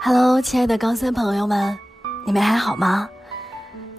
Hello，亲爱的高三朋友们，你们还好吗？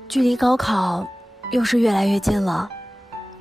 距离高考又是越来越近了，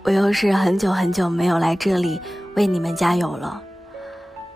我又是很久很久没有来这里为你们加油了。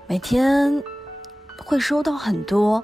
每天会收到很多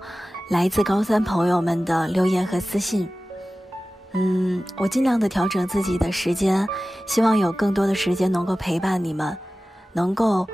来自高三朋友们的留言和私信，嗯，我尽量的调整自己的时间，希望有更多的时间能够陪伴你们，能够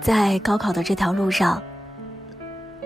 在高考的这条路上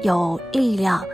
有力量。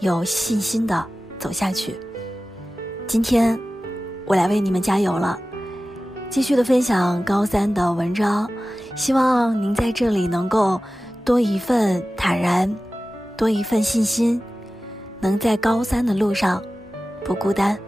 有信心的走下去。今天，我来为你们加油了，继续的分享高三的文章，希望您在这里能够多一份坦然，多一份信心，能在高三的路上不孤单。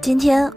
今天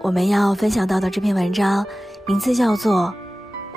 我们要分享到的这篇文章，名字叫做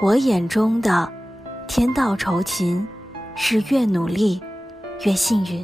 《我眼中的天道酬勤，是越努力越幸运》。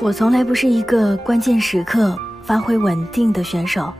我从来不是一个关键时刻发挥稳定的选手，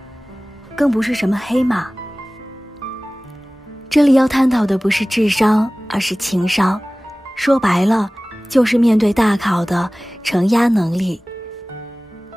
更不是什么黑马。这里要探讨的不是智商，而是情商。说白了，就是面对大考的承压能力。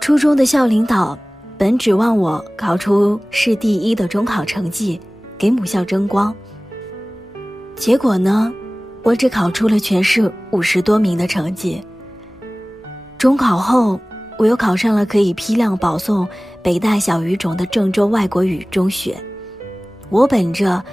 初中的校领导本指望我考出市第一的中考成绩，给母校争光。结果呢，我只考出了全市五十多名的成绩。中考后，我又考上了可以批量保送北大小语种的郑州外国语中学。我本着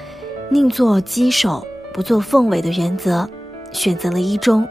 宁做鸡首不做凤尾的原则，选择了一中，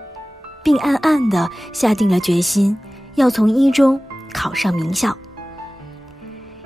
并暗暗的下定了决心，要从一中考上名校。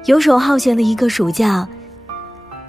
游手好闲的一个暑假，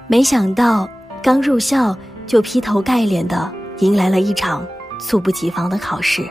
没想到刚入校就劈头盖脸的迎来了一场猝不及防的考试。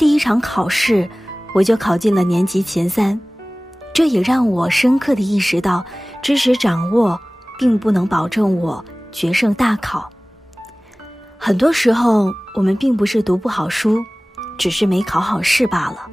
第一场考试，我就考进了年级前三，这也让我深刻的意识到，知识掌握并不能保证我决胜大考。很多时候，我们并不是读不好书，只是没考好试罢了。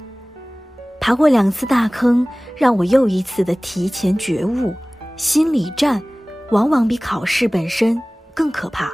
爬过两次大坑，让我又一次的提前觉悟，心理战往往比考试本身更可怕。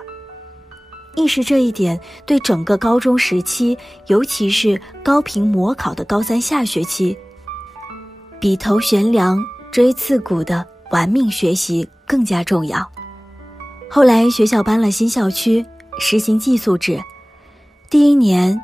意识这一点，对整个高中时期，尤其是高频模考的高三下学期，比头悬梁、锥刺股的玩命学习更加重要。后来学校搬了新校区，实行寄宿制。第一年，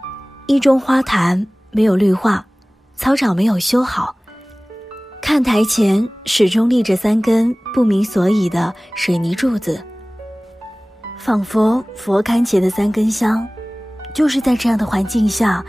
一中花坛没有绿化，操场没有修好，看台前始终立着三根不明所以的水泥柱子。仿佛佛龛前的三根香，就是在这样的环境下，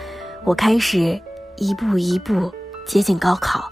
我开始一步一步接近高考。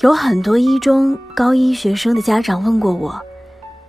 有很多一中高一学生的家长问过我，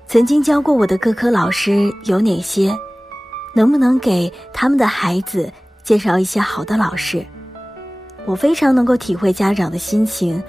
曾经教过我的各科老师有哪些，能不能给他们的孩子介绍一些好的老师？我非常能够体会家长的心情，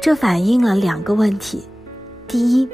这反映了两个问题：第一，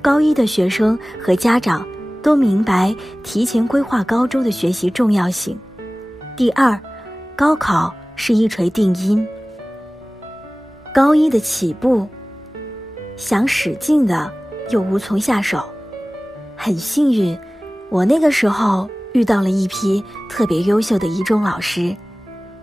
高一的学生和家长。都明白提前规划高中的学习重要性。第二，高考是一锤定音。高一的起步，想使劲的又无从下手。很幸运，我那个时候遇到了一批特别优秀的一中老师，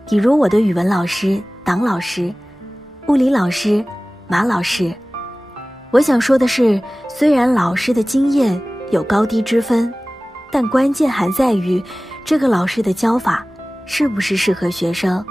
比如我的语文老师党老师，物理老师马老师。我想说的是，虽然老师的经验。有高低之分，但关键还在于这个老师的教法是不是适合学生，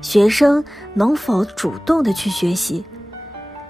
学生能否主动的去学习。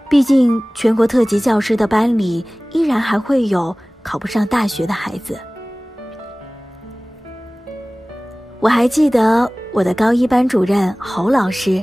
毕竟全国特级教师的班里依然还会有考不上大学的孩子。我还记得我的高一班主任侯老师，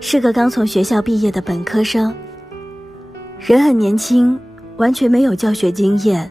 是个刚从学校毕业的本科生，人很年轻，完全没有教学经验。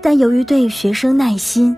但由于对学生耐心，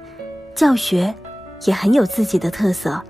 教学也很有自己的特色，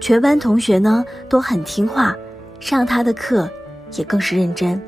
全班同学呢都很听话，上他的课也更是认真。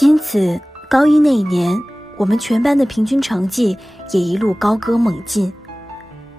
因此，高一那一年，我们全班的平均成绩也一路高歌猛进。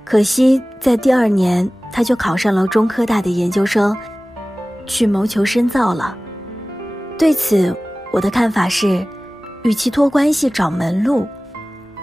可惜，在第二年他就考上了中科大的研究生，去谋求深造了。对此，我的看法是，与其托关系找门路。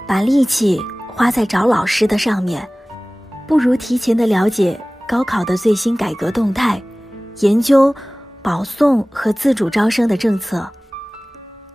把力气花在找老师的上面，不如提前的了解高考的最新改革动态，研究保送和自主招生的政策。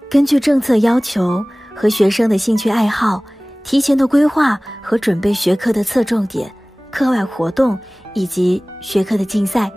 根据政策要求和学生的兴趣爱好，提前的规划和准备学科的侧重点、课外活动以及学科的竞赛，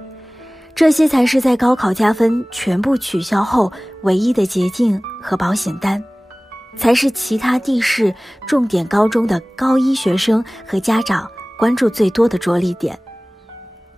这些才是在高考加分全部取消后唯一的捷径和保险单，才是其他地市重点高中的高一学生和家长关注最多的着力点。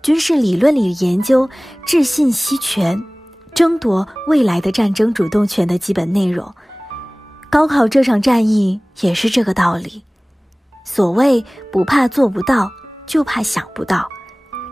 军事理论里研究置信息权。争夺未来的战争主动权的基本内容，高考这场战役也是这个道理。所谓不怕做不到，就怕想不到。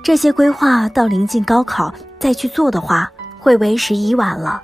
这些规划到临近高考再去做的话，会为时已晚了。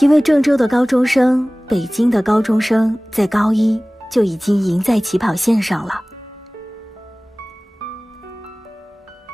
因为郑州的高中生、北京的高中生在高一就已经赢在起跑线上了。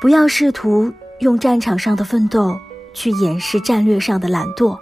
不要试图用战场上的奋斗。去掩饰战略上的懒惰。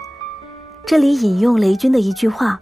这里引用雷军的一句话：“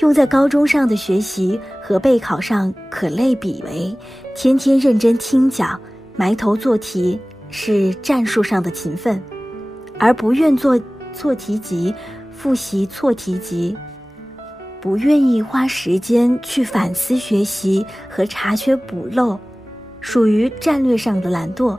用在高中上的学习和备考上可类比为，天天认真听讲、埋头做题是战术上的勤奋，而不愿做错题集、复习错题集，不愿意花时间去反思学习和查缺补漏，属于战略上的懒惰。”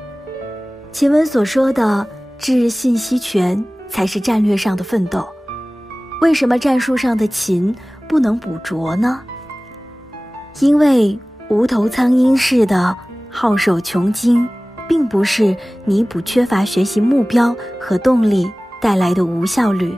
前文所说的。治信息权才是战略上的奋斗，为什么战术上的勤不能捕捉呢？因为无头苍蝇似的好手穷经，并不是弥补缺乏学习目标和动力带来的无效率，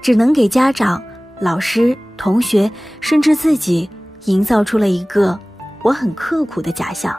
只能给家长、老师、同学，甚至自己营造出了一个我很刻苦的假象。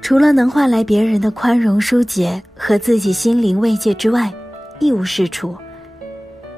除了能换来别人的宽容疏解和自己心灵慰藉之外，一无是处。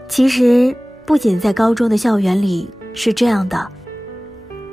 其实，不仅在高中的校园里是这样的，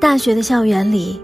大学的校园里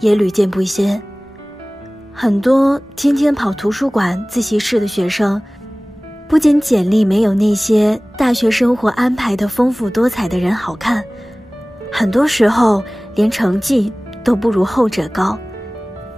也屡见不鲜。很多天天跑图书馆、自习室的学生，不仅简历没有那些大学生活安排的丰富多彩的人好看，很多时候连成绩都不如后者高。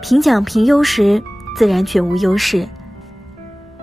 评奖评优时，自然全无优势。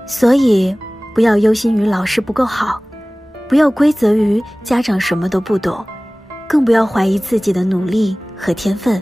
所以，不要忧心于老师不够好，不要归责于家长什么都不懂，更不要怀疑自己的努力和天分。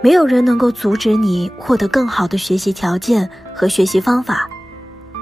没有人能够阻止你获得更好的学习条件和学习方法，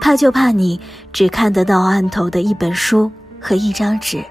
怕就怕你只看得到案头的一本书和一张纸。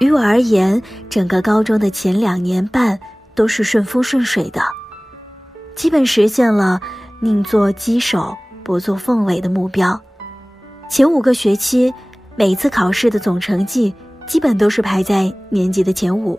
于我而言，整个高中的前两年半都是顺风顺水的。基本实现了宁做鸡首不做凤尾的目标。前五个学期，每次考试的总成绩基本都是排在年级的前五。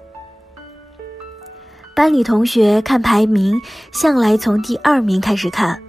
班里同学看排名，向来从第二名开始看，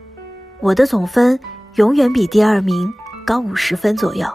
我的总分永远比第二名高五十分左右。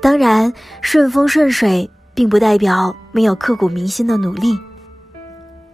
当然，顺风顺水并不代表没有刻骨铭心的努力。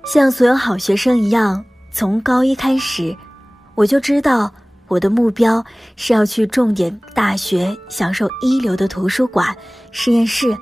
像所有好学生一样。从高一开始，我就知道我的目标是要去重点大学，享受一流的图书馆、实验室，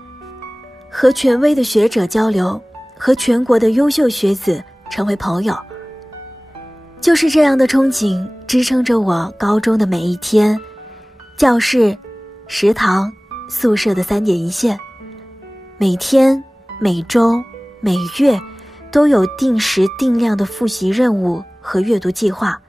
和权威的学者交流，和全国的优秀学子成为朋友。就是这样的憧憬支撑着我高中的每一天，教室、食堂、宿舍的三点一线，每天、每周、每月。都有定时定量的复习任务和阅读计划，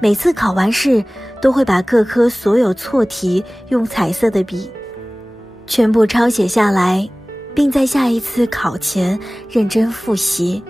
每次考完试都会把各科所有错题用彩色的笔全部抄写下来，并在下一次考前认真复习。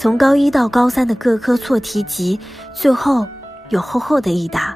从高一到高三的各科错题集，最后有厚厚的一沓。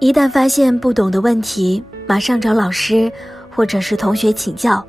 一旦发现不懂的问题，马上找老师或者是同学请教。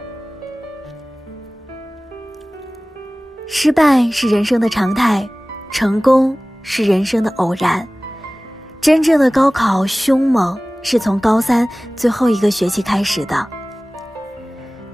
失败是人生的常态，成功是人生的偶然。真正的高考凶猛是从高三最后一个学期开始的。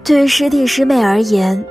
对于师弟师妹而言，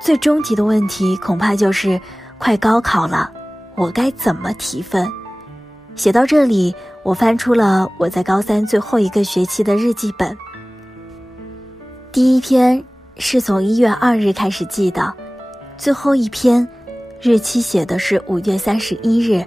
最终极的问题恐怕就是快高考了，我该怎么提分？写到这里，我翻出了我在高三最后一个学期的日记本。第一篇是从一月二日开始记的。最后一篇，日期写的是五月三十一日。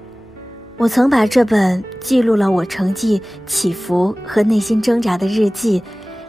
我曾把这本记录了我成绩起伏和内心挣扎的日记，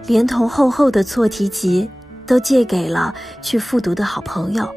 连同厚厚的错题集，都借给了去复读的好朋友。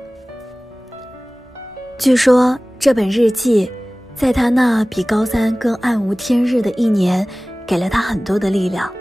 据说这本日记，在他那比高三更暗无天日的一年，给了他很多的力量。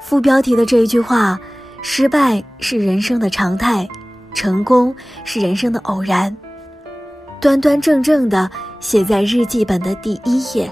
副标题的这一句话：“失败是人生的常态，成功是人生的偶然。”端端正正的写在日记本的第一页。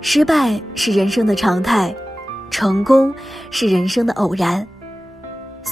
失败是人生的常态，成功是人生的偶然。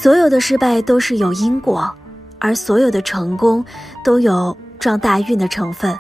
所有的失败都是有因果，而所有的成功都有撞大运的成分。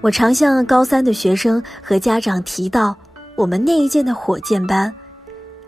我常向高三的学生和家长提到，我们那一届的火箭班，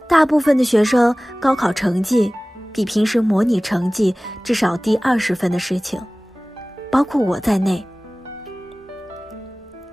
大部分的学生高考成绩比平时模拟成绩至少低二十分的事情。包括我在内，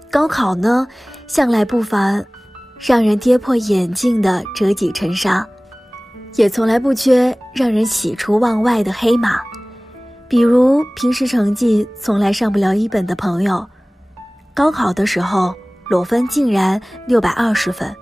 高考呢，向来不乏让人跌破眼镜的折戟沉沙，也从来不缺让人喜出望外的黑马。比如平时成绩从来上不了一本的朋友，高考的时候裸分竟然六百二十分，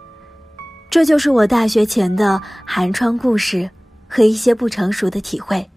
这就是我大学前的寒窗故事和一些不成熟的体会。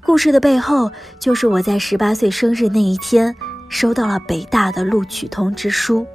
故事的背后，就是我在十八岁生日那一天，收到了北大的录取通知书。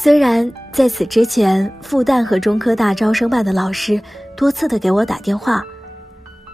虽然在此之前，复旦和中科大招生办的老师多次的给我打电话，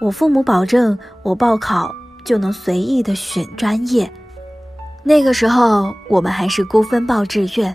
我父母保证我报考就能随意的选专业。那个时候，我们还是估分报志愿。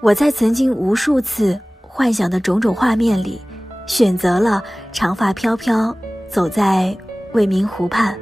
我在曾经无数次幻想的种种画面里。选择了长发飘飘，走在未名湖畔，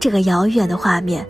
这个遥远的画面，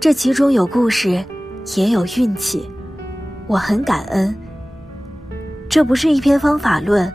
这其中有故事，也有运气，我很感恩。这不是一篇方法论，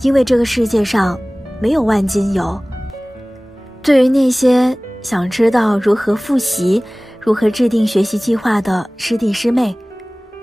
因为这个世界上没有万金油。对于那些想知道如何复习、如何制定学习计划的师弟师妹，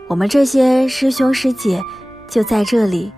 我们这些师兄师姐就在这里。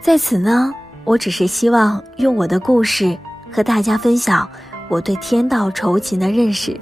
在此呢，我只是希望用我的故事和大家分享我对天道酬勤的认识。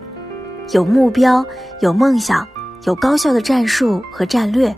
有目标，有梦想，有高效的战术和战略，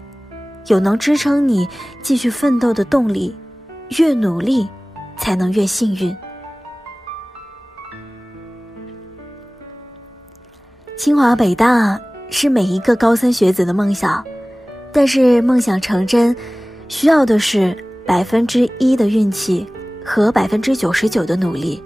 有能支撑你继续奋斗的动力。越努力，才能越幸运。清华北大是每一个高三学子的梦想，但是梦想成真，需要的是。百分之一的运气和百分之九十九的努力，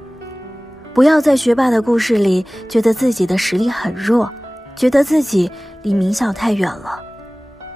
不要在学霸的故事里觉得自己的实力很弱，觉得自己离名校太远了。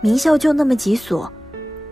名校就那么几所，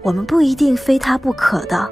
我们不一定非他不可的。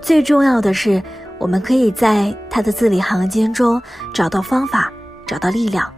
最重要的是，我们可以在他的字里行间中找到方法，找到力量，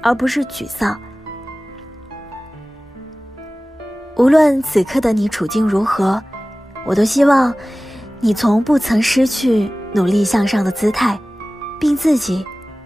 而不是沮丧。无论此刻的你处境如何。我都希望，你从不曾失去努力向上的姿态，并自己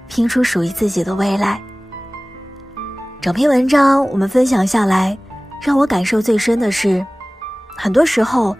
拼出属于自己的未来。整篇文章我们分享下来，让我感受最深的是，很多时候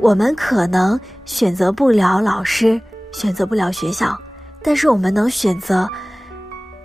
我们可能选择不了老师，选择不了学校，但是我们能选择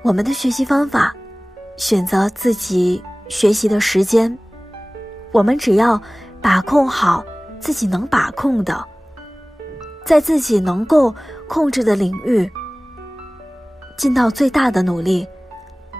我们的学习方法，选择自己学习的时间。我们只要把控好。自己能把控的，在自己能够控制的领域，尽到最大的努力，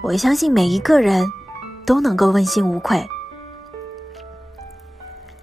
我相信每一个人都能够问心无愧。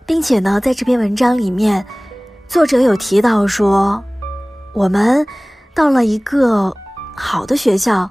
并且呢，在这篇文章里面，作者有提到说，我们到了一个好的学校，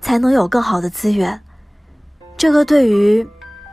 才能有更好的资源。这个对于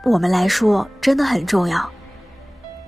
我们来说真的很重要。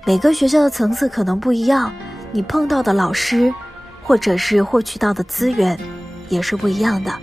每个学校的层次可能不一样，你碰到的老师，或者是获取到的资源，也是不一样的。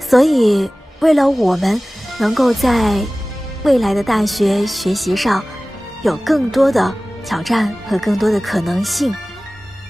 所以，为了我们能够在未来的大学学习上有更多的挑战和更多的可能性，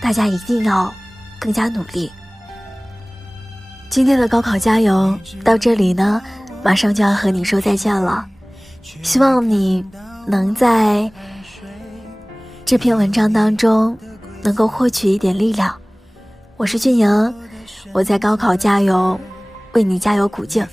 大家一定要更加努力。今天的高考加油到这里呢，马上就要和你说再见了。希望你能在。这篇文章当中，能够获取一点力量。我是俊莹，我在高考加油，为你加油鼓劲。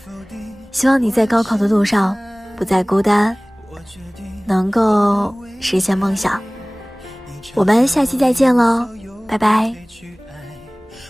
希望你在高考的路上不再孤单，能够实现梦想。我们下期再见喽，拜拜。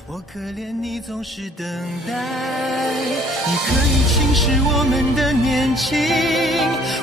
我可怜你总是等待，你可以轻视我们的年轻，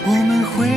我们会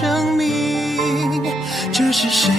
证明这是谁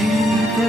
的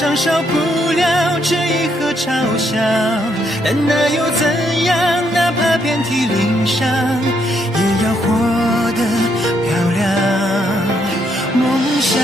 上少不了质疑和嘲笑，但那又怎样？哪怕遍体鳞伤。也要活得漂亮。梦想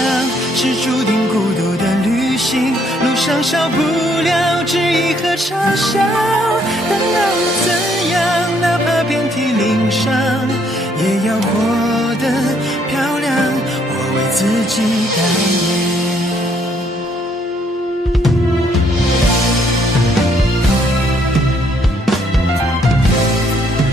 是注定孤独的旅行，路上少不了质疑和嘲笑，但那又怎样？哪怕遍体鳞伤，也要活得漂亮。我为自己代言。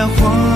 的活